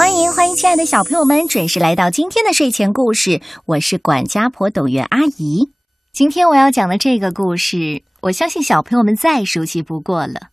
欢迎欢迎，亲爱的小朋友们，准时来到今天的睡前故事。我是管家婆董月阿姨。今天我要讲的这个故事，我相信小朋友们再熟悉不过了。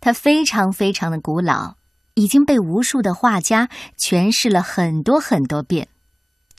它非常非常的古老，已经被无数的画家诠释了很多很多遍。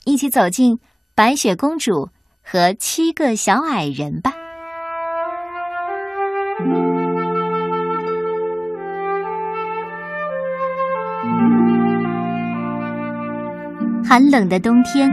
一起走进白雪公主和七个小矮人吧。寒冷的冬天，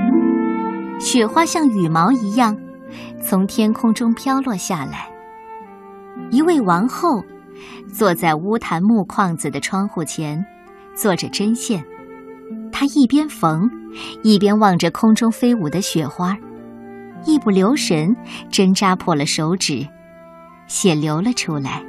雪花像羽毛一样从天空中飘落下来。一位王后坐在乌檀木框子的窗户前，做着针线。她一边缝，一边望着空中飞舞的雪花，一不留神，针扎破了手指，血流了出来，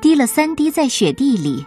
滴了三滴在雪地里，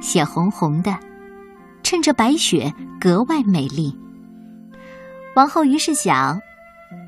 血红红的。趁着白雪格外美丽，王后于是想：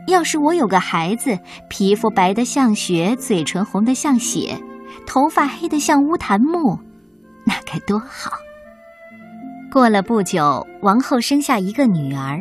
要是我有个孩子，皮肤白得像雪，嘴唇红得像血，头发黑得像乌檀木，那该多好！过了不久，王后生下一个女儿。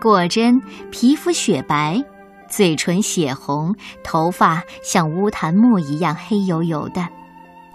果真，皮肤雪白，嘴唇血红，头发像乌檀木一样黑油油的，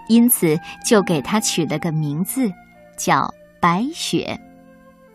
因此就给她取了个名字。叫白雪，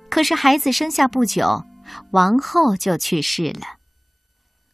可是孩子生下不久，王后就去世了。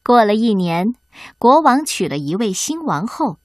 过了一年，国王娶了一位新王后，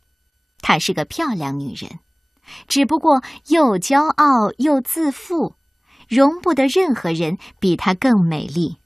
她是个漂亮女人，只不过又骄傲又自负，容不得任何人比她更美丽。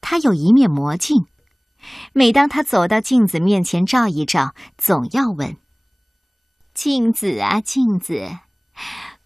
她有一面魔镜，每当她走到镜子面前照一照，总要问：“镜子啊，镜子。”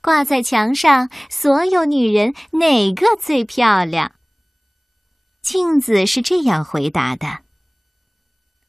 挂在墙上，所有女人哪个最漂亮？镜子是这样回答的：“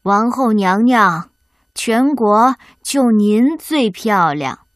王后娘娘，全国就您最漂亮。”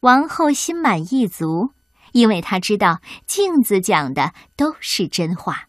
王后心满意足，因为她知道镜子讲的都是真话。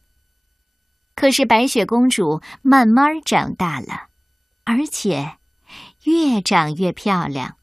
可是白雪公主慢慢长大了，而且越长越漂亮。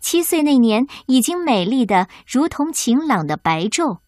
七岁那年，已经美丽的如同晴朗的白昼，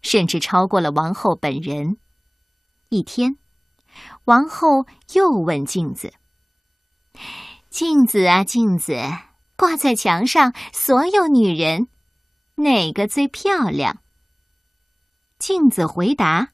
甚至超过了王后本人。一天，王后又问镜子：“镜子啊，镜子，挂在墙上，所有女人，哪个最漂亮？”镜子回答：“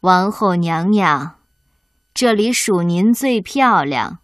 王后娘娘，这里数您最漂亮。”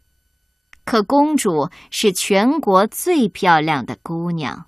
可公主是全国最漂亮的姑娘，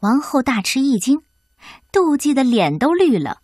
王后大吃一惊，妒忌的脸都绿了。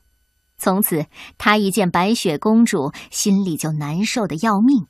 从此，她一见白雪公主，心里就难受的要命，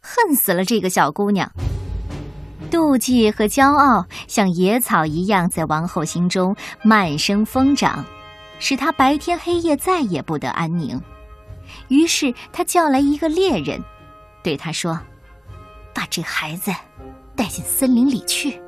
恨死了这个小姑娘。妒忌和骄傲像野草一样在王后心中漫生疯长，使她白天黑夜再也不得安宁。于是，她叫来一个猎人，对她说。把这孩子带进森林里去，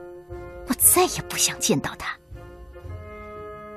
我再也不想见到他。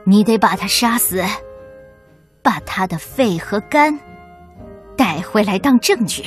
你得把他杀死，把他的肺和肝带回来当证据。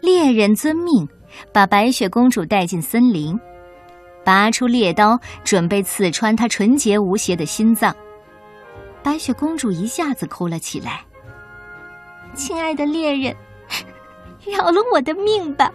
猎人遵命，把白雪公主带进森林，拔出猎刀，准备刺穿她纯洁无邪的心脏。白雪公主一下子哭了起来：“亲爱的猎人。”饶了我的命吧！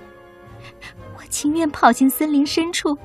我情愿跑进森林深处，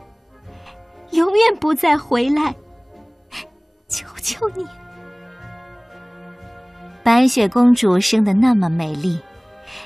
永远不再回来。求求你！白雪公主生的那么美丽，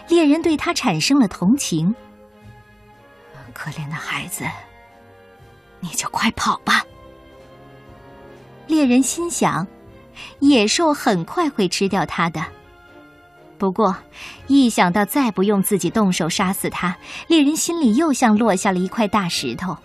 猎人对她产生了同情。可怜的孩子，你就快跑吧！猎人心想，野兽很快会吃掉他的。不过，一想到再不用自己动手杀死他，猎人心里又像落下了一块大石头。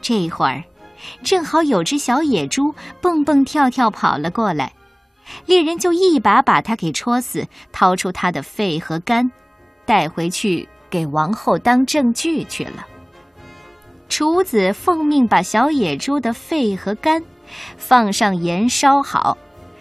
这会儿，正好有只小野猪蹦蹦跳跳跑了过来，猎人就一把把它给戳死，掏出它的肺和肝，带回去给王后当证据去了。厨子奉命把小野猪的肺和肝放上盐烧好。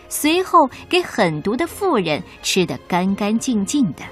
随后给狠毒的妇人吃得干干净净的，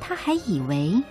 他还以为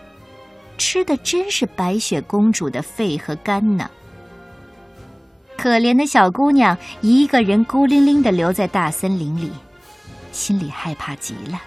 吃的真是白雪公主的肺和肝呢。可怜的小姑娘一个人孤零零的留在大森林里，心里害怕极了。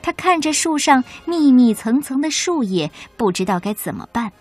她看着树上密密层层的树叶，不知道该怎么办。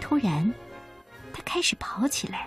突然，她开始跑起来，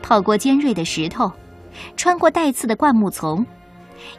跑过尖锐的石头，穿过带刺的灌木丛，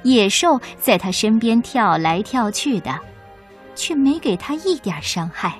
野兽在他身边跳来跳去的，却没给他一点伤害。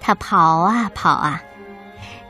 他跑啊跑啊。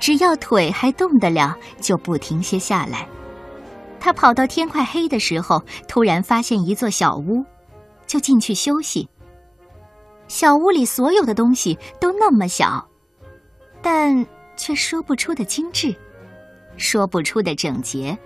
只要腿还动得了，就不停歇下来。他跑到天快黑的时候，突然发现一座小屋，就进去休息。小屋里所有的东西都那么小，但却说不出的精致，说不出的整洁。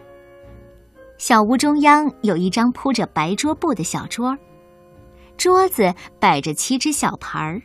小屋中央有一张铺着白桌布的小桌，桌子摆着七只小盘儿，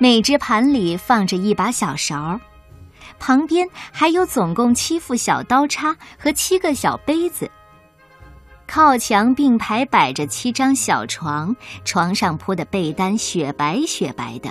每只盘里放着一把小勺。旁边还有总共七副小刀叉和七个小杯子。靠墙并排摆着七张小床，床上铺的被单雪白雪白的。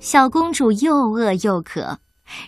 小公主又饿又渴，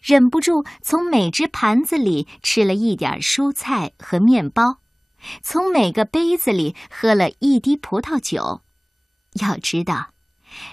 忍不住从每只盘子里吃了一点蔬菜和面包，从每个杯子里喝了一滴葡萄酒。要知道。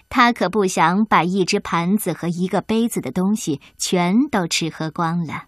他可不想把一只盘子和一个杯子的东西全都吃喝光了。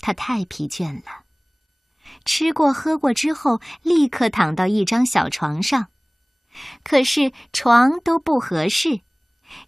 他太疲倦了，吃过喝过之后，立刻躺到一张小床上。可是床都不合适，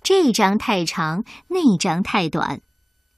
这张太长，那张太短，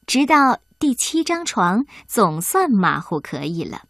直到第七张床总算马虎可以了。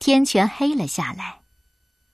天全黑了下来，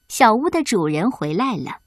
小屋的主人回来了。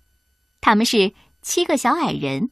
他们是七个小矮人，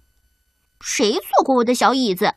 谁坐过我的小椅子？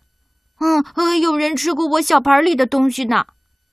嗯嗯，有人吃过我小盘里的东西呢。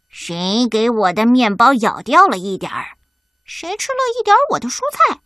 谁给我的面包咬掉了一点儿？谁吃了一点我的蔬菜？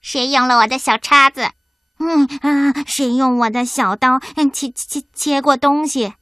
谁用了我的小叉子？嗯啊，谁用我的小刀切切切过东西？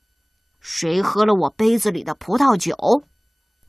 谁喝了我杯子里的葡萄酒？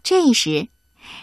这时，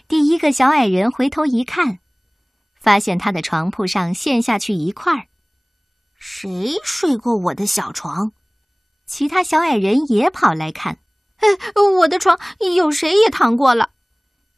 第一个小矮人回头一看。发现他的床铺上陷下去一块儿，谁睡过我的小床？其他小矮人也跑来看，哎，我的床有谁也躺过了？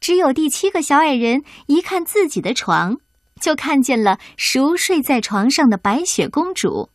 只有第七个小矮人一看自己的床，就看见了熟睡在床上的白雪公主。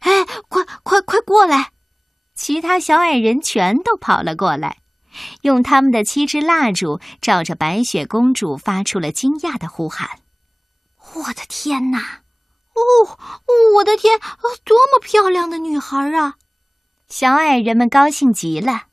哎，快快快过来！其他小矮人全都跑了过来，用他们的七支蜡烛照着白雪公主，发出了惊讶的呼喊。我的天哪！哦，我的天，多么漂亮的女孩啊！小矮人们高兴极了，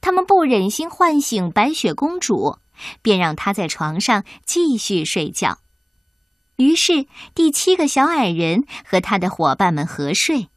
他们不忍心唤醒白雪公主，便让她在床上继续睡觉。于是，第七个小矮人和他的伙伴们合睡，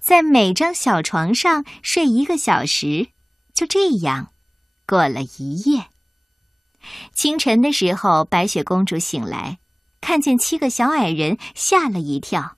在每张小床上睡一个小时。就这样，过了一夜。清晨的时候，白雪公主醒来。看见七个小矮人，吓了一跳。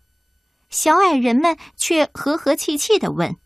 小矮人们却和和气气的问：“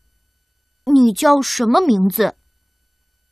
你叫什么名字？”“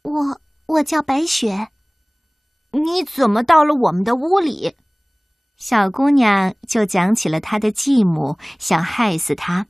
我我叫白雪。”“你怎么到了我们的屋里？”小姑娘就讲起了她的继母想害死她，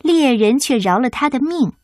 猎人却饶了她的命。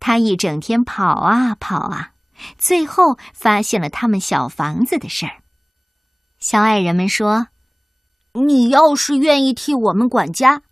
她一整天跑啊跑啊，最后发现了他们小房子的事儿。小矮人们说。你要是愿意替我们管家，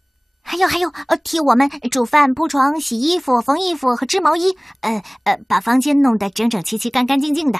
还有还有，呃，替我们煮饭、铺床、洗衣服、缝衣服和织毛衣，呃呃，把房间弄得整整齐齐、干干净净的，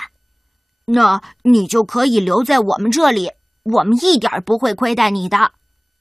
那你就可以留在我们这里，我们一点不会亏待你的。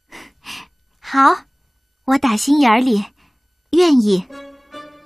好，我打心眼里愿意。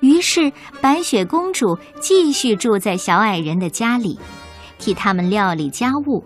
于是，白雪公主继续住在小矮人的家里，替他们料理家务。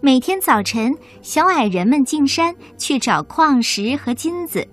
每天早晨，小矮人们进山去找矿石和金子。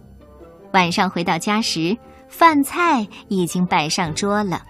晚上回到家时，饭菜已经摆上桌了。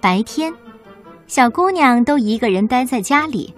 白天，小姑娘都一个人待在家里。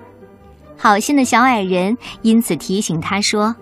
好心的小矮人因此提醒他说：“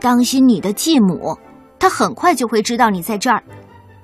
当心你的继母，她很快就会知道你在这儿，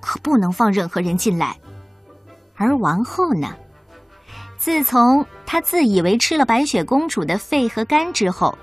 可不能放任何人进来。”而王后呢？自从他自以为吃了白雪公主的肺和肝之后，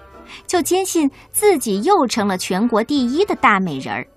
就坚信自己又成了全国第一的大美人儿。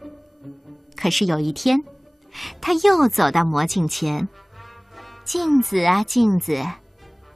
可是有一天，她又走到魔镜前，镜子啊镜子，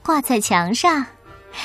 挂在墙上，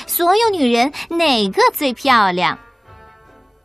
所有女人哪个最漂亮？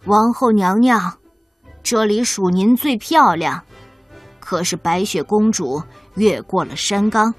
王后娘娘，这里数您最漂亮。可是白雪公主越过了山岗，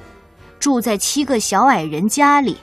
住在七个小矮人家里，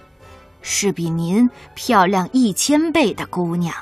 是比您漂亮一千倍的姑娘。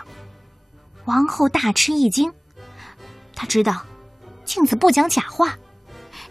王后大吃一惊，她知道镜子不讲假话，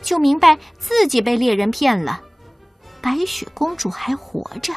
就明白自己被猎人骗了。白雪公主还活着。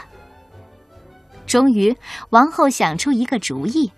终于，王后想出一个主意，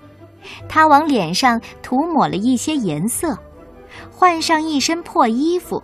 她往脸上涂抹了一些颜色。换上一身破衣服，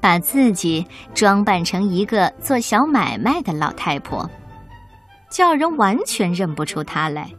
把自己装扮成一个做小买卖的老太婆，叫人完全认不出她来。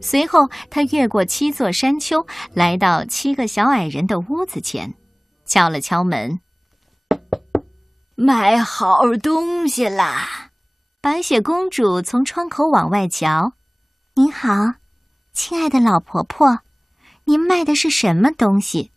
随后，她越过七座山丘，来到七个小矮人的屋子前，敲了敲门：“买好东西啦！”白雪公主从窗口往外瞧：“您好，亲爱的老婆婆，您卖的是什么东西？”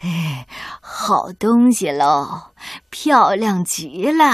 哎，好东西喽，漂亮极了！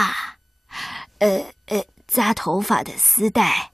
呃呃，扎头发的丝带，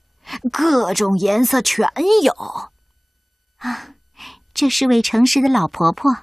各种颜色全有。啊，这是位诚实的老婆婆，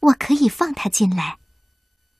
我可以放她进来。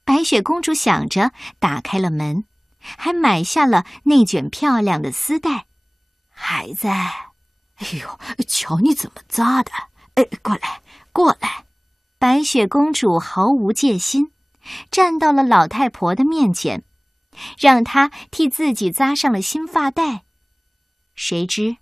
白雪公主想着，打开了门，还买下了那卷漂亮的丝带。孩子，哎呦，瞧你怎么扎的！哎，过来，过来。白雪公主毫无戒心，站到了老太婆的面前，让她替自己扎上了新发带。谁知，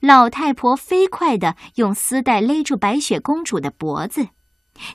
老太婆飞快地用丝带勒住白雪公主的脖子，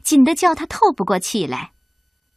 紧得叫她透不过气来，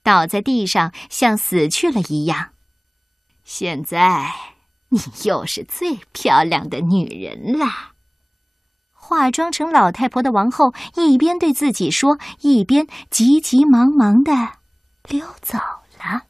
倒在地上像死去了一样。现在，你又是最漂亮的女人了。化妆成老太婆的王后一边对自己说，一边急急忙忙的溜走了。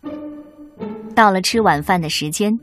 到了吃晚饭的时间，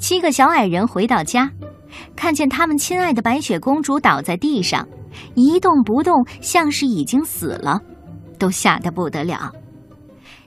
七个小矮人回到家，看见他们亲爱的白雪公主倒在地上，一动不动，像是已经死了，都吓得不得了。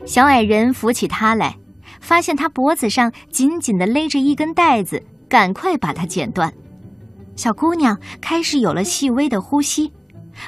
小矮人扶起她来，发现他脖子上紧紧的勒着一根带子，赶快把它剪断。小姑娘开始有了细微的呼吸，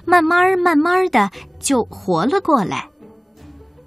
慢慢慢慢的就活了过来。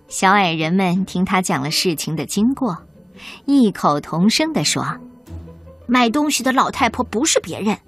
小矮人们听他讲了事情的经过，异口同声的说：“卖东西的老太婆不是别人，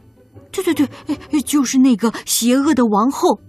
对对对，就是那个邪恶的王后。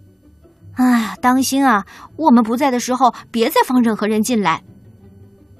啊，当心啊！我们不在的时候，别再放任何人进来。”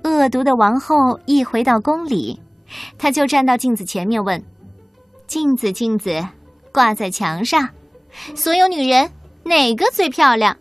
恶毒的王后一回到宫里，她就站到镜子前面问。镜子，镜子，挂在墙上，所有女人哪个最漂亮？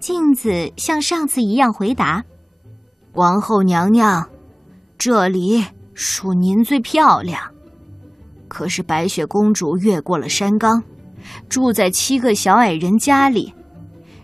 镜子像上次一样回答：“王后娘娘，这里属您最漂亮。可是白雪公主越过了山岗，住在七个小矮人家里，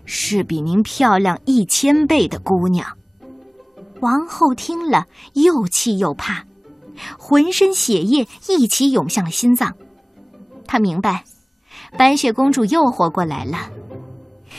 是比您漂亮一千倍的姑娘。”王后听了，又气又怕。浑身血液一起涌向了心脏，她明白，白雪公主又活过来了。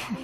哼，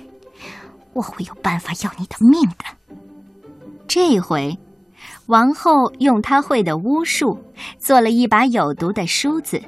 我会有办法要你的命的。这回，王后用她会的巫术做了一把有毒的梳子，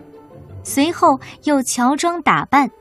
随后又乔装打扮，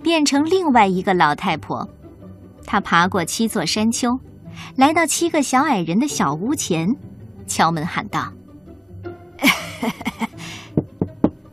变成另外一个老太婆。她爬过七座山丘，来到七个小矮人的小屋前，敲门喊道。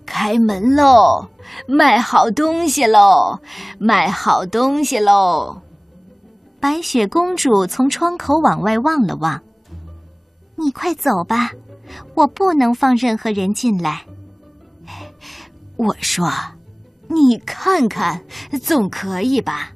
开门喽！卖好东西喽！卖好东西喽！白雪公主从窗口往外望了望。你快走吧，我不能放任何人进来。我说，你看看，总可以吧？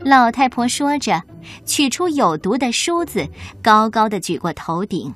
老太婆说着，取出有毒的梳子，高高的举过头顶。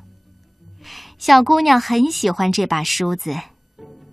小姑娘很喜欢这把梳子，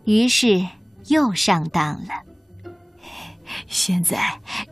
于是又上当了。现在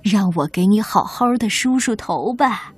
让我给你好好的梳梳头吧。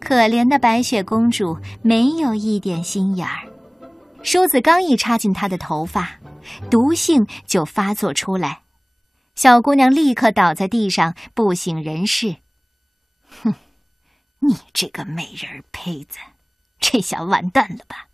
可怜的白雪公主没有一点心眼儿，梳子刚一插进她的头发，毒性就发作出来，小姑娘立刻倒在地上不省人事。哼，你这个美人胚子，这下完蛋了吧？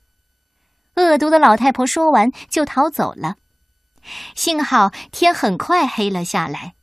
恶毒的老太婆说完就逃走了。幸好天很快黑了下来。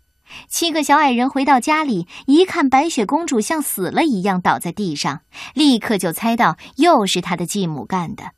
七个小矮人回到家里，一看白雪公主像死了一样倒在地上，立刻就猜到又是她的继母干的。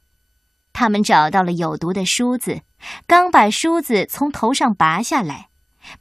他们找到了有毒的梳子，刚把梳子从头上拔下来，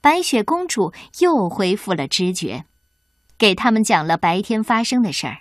白雪公主又恢复了知觉，给他们讲了白天发生的事儿。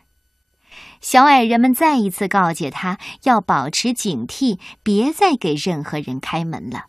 小矮人们再一次告诫她要保持警惕，别再给任何人开门了。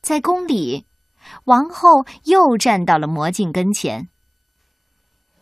在宫里。王后又站到了魔镜跟前。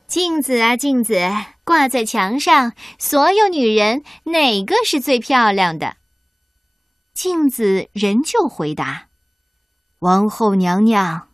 镜子啊，镜子，挂在墙上，所有女人哪个是最漂亮的？镜子仍旧回答：“王后娘娘，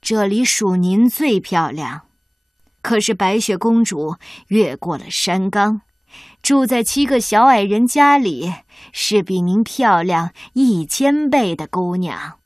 这里属您最漂亮。可是白雪公主越过了山岗，住在七个小矮人家里，是比您漂亮一千倍的姑娘。”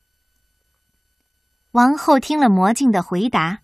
王后听了魔镜的回答，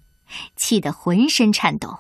气得浑身颤抖。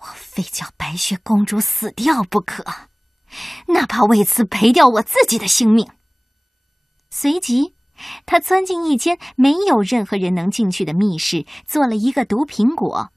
我非叫白雪公主死掉不可，哪怕为此赔掉我自己的性命。随即，他钻进一间没有任何人能进去的密室，做了一个毒苹果。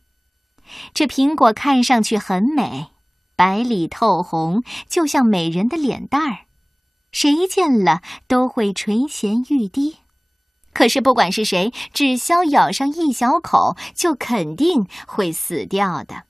这苹果看上去很美，白里透红，就像美人的脸蛋儿，谁见了都会垂涎欲滴。可是，不管是谁，只消咬上一小口，就肯定会死掉的。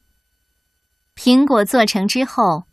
苹果做成之后，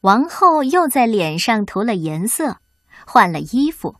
王后又在脸上涂了颜色，换了衣服，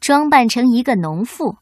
装扮成一个农妇，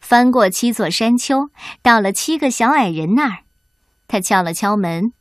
翻过七座山丘，到了七个小矮人那儿。她敲了敲门，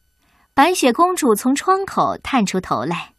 白雪公主从窗口探出头来：“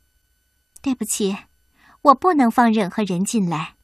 对不起，我不能放任何人进来。”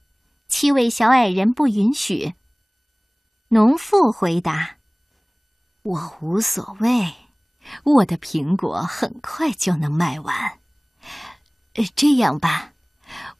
七位小矮人不允许。农妇回答：“我无所谓，我的苹果很快就能卖完。这样吧，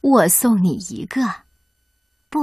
我送你一个。不，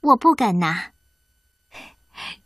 我不敢拿。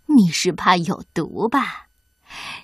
你是怕有毒吧？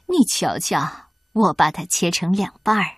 你瞧瞧，我把它切成两半儿，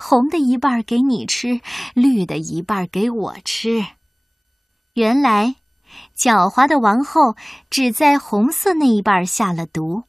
红的一半儿给你吃，绿的一半儿给我吃。”原来，狡猾的王后只在红色那一半儿下了毒。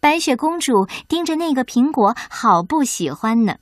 白雪公主盯着那个苹果，好不喜欢呢。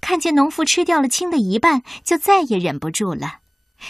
看见农妇吃掉了青的一半，就再也忍不住了，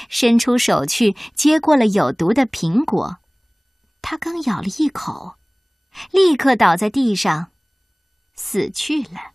伸出手去接过了有毒的苹果。他刚咬了一口，立刻倒在地上，死去了。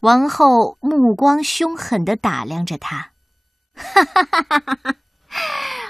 王后目光凶狠的打量着他，哈哈哈哈哈哈！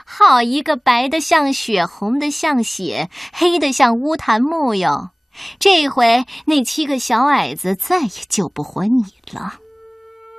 好一个白的像雪，红的像血，黑的像乌檀木哟！这回那七个小矮子再也救不活你了。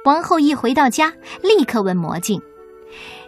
王后一回到家，立刻问魔镜：“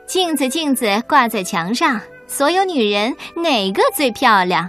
镜子，镜子，挂在墙上，所有女人哪个最漂亮？”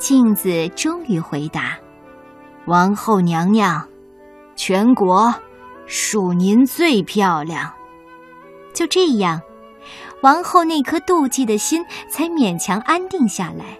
镜子终于回答：“王后娘娘，全国属您最漂亮。”就这样。王后那颗妒忌的心才勉强安定下来。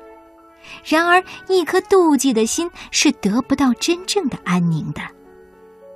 然而，一颗妒忌的心是得不到真正的安宁的。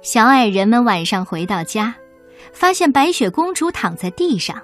小矮人们晚上回到家，发现白雪公主躺在地上，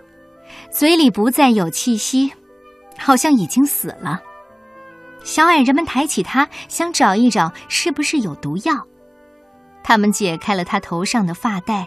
嘴里不再有气息，好像已经死了。小矮人们抬起她，想找一找是不是有毒药。他们解开了她头上的发带，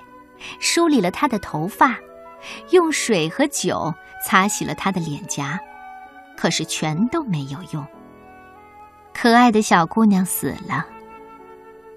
梳理了她的头发。用水和酒擦洗了她的脸颊，可是全都没有用。可爱的小姑娘死了，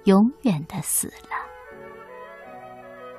永远的死了。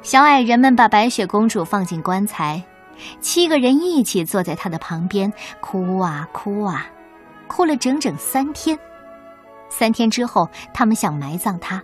小矮人们把白雪公主放进棺材，七个人一起坐在她的旁边，哭啊哭啊，哭了整整三天。三天之后，他们想埋葬她。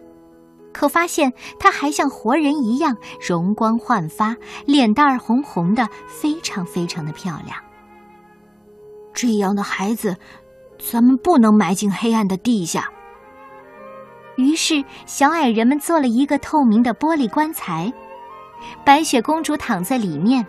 可发现她还像活人一样容光焕发，脸蛋儿红红的，非常非常的漂亮。这样的孩子，咱们不能埋进黑暗的地下。于是，小矮人们做了一个透明的玻璃棺材，白雪公主躺在里面，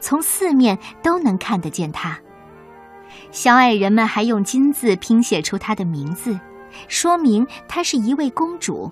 从四面都能看得见她。小矮人们还用金字拼写出她的名字，说明她是一位公主。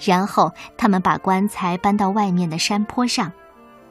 然后他们把棺材搬到外面的山坡上，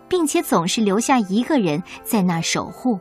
并且总是留下一个人在那守护。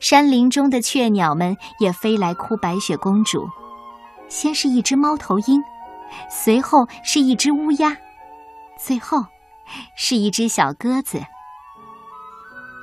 山林中的雀鸟们也飞来哭白雪公主，先是一只猫头鹰，随后是一只乌鸦，最后是一只小鸽子。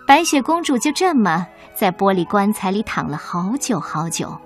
白雪公主就这么在玻璃棺材里躺了好久好久，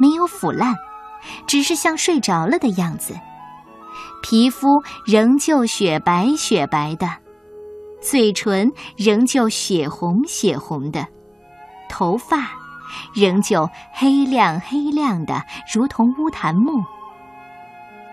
没有腐烂，只是像睡着了的样子。皮肤仍旧雪白雪白的，嘴唇仍旧血红血红的，头发仍旧黑亮黑亮的，如同乌檀木。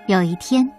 有一天，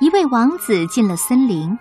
一位王子进了森林，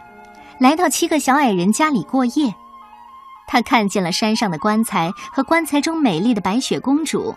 来到七个小矮人家里过夜。他看见了山上的棺材和棺材中美丽的白雪公主，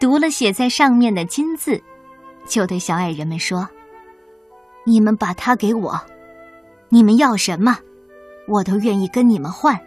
读了写在上面的金字，就对小矮人们说：“你们把它给我，你们要什么，我都愿意跟你们换。”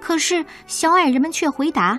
可是小矮人们却回答：“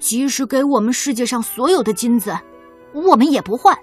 即使给我们世界上所有的金子，我们也不换。”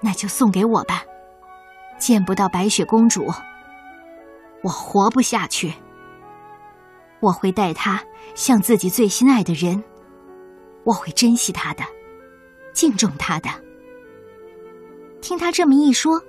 那就送给我吧，见不到白雪公主。我活不下去。我会待她像自己最心爱的人，我会珍惜她的，敬重她的。听他这么一说，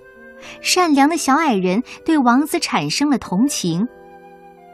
善良的小矮人对王子产生了同情，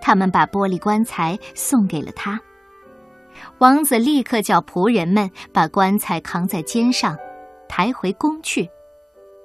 他们把玻璃棺材送给了他。王子立刻叫仆人们把棺材扛在肩上，抬回宫去。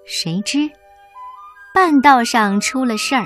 谁知，半道上出了事儿。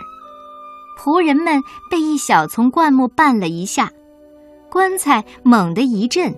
仆人们被一小丛灌木绊了一下，棺材猛地一震，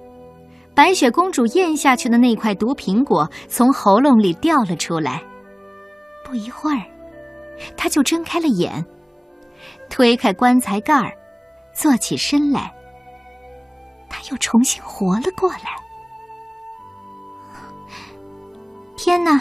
白雪公主咽下去的那块毒苹果从喉咙里掉了出来。不一会儿，她就睁开了眼，推开棺材盖儿，坐起身来。她又重新活了过来。天哪，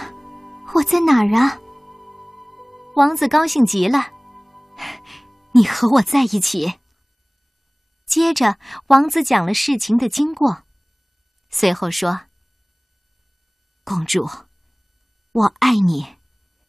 我在哪儿啊？王子高兴极了。你和我在一起。接着，王子讲了事情的经过，随后说：“公主，我爱你，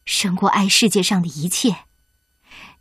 胜过爱世界上的一切，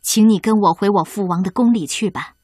请你跟我回我父王的宫里去吧。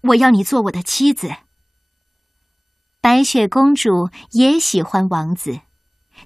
我要你做我的妻子。”白雪公主也喜欢王子，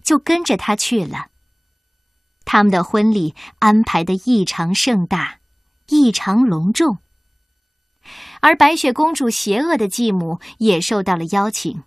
就跟着他去了。他们的婚礼安排的异常盛大。异常隆重，而白雪公主邪恶的继母也受到了邀请。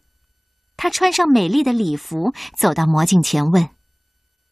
她穿上美丽的礼服，走到魔镜前问：“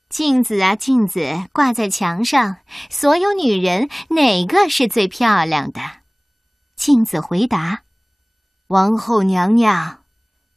镜子啊，镜子，挂在墙上，所有女人哪个是最漂亮的？”镜子回答：“王后娘娘，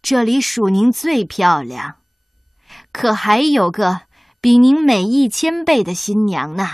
这里数您最漂亮，可还有个比您美一千倍的新娘呢。”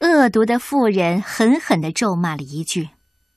恶毒的妇人狠狠的咒骂了一句，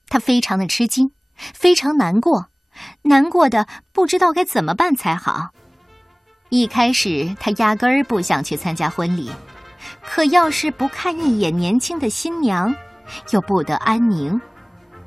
她非常的吃惊，非常难过，难过的不知道该怎么办才好。一开始，她压根儿不想去参加婚礼，可要是不看一眼年轻的新娘，又不得安宁，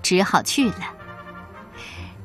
只好去了。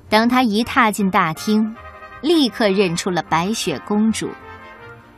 等她一踏进大厅，立刻认出了白雪公主，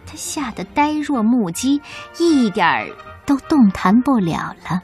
他吓得呆若木鸡，一点儿。都动弹不了了，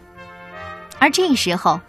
而这时候，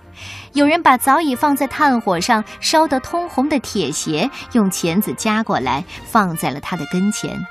有人把早已放在炭火上烧得通红的铁鞋用钳子夹过来，放在了他的跟前。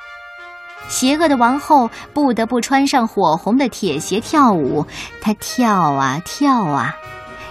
邪恶的王后不得不穿上火红的铁鞋跳舞，她跳啊跳啊，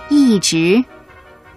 一直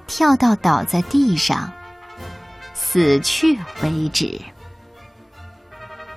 跳到倒在地上死去为止。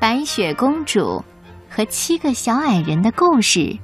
白雪公主。和七个小矮人的故事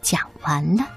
讲完了。